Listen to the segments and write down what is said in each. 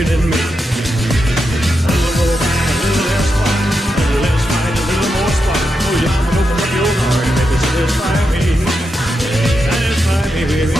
questioning me. A little more back, a little less back, a little less right, a little more spot. Oh yeah, I'm gonna open up your heart and baby, satisfy me, satisfy me, baby.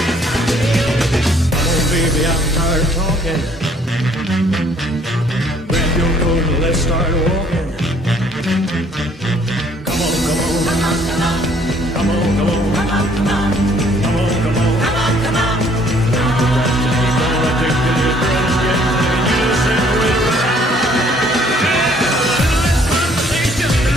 Come on, baby, I'm tired of talking. Grab your coat and let's start walking.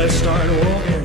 let's start walking.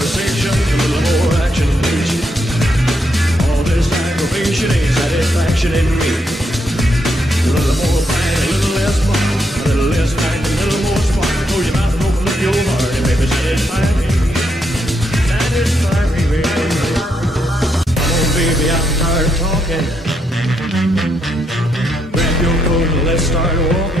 start walking.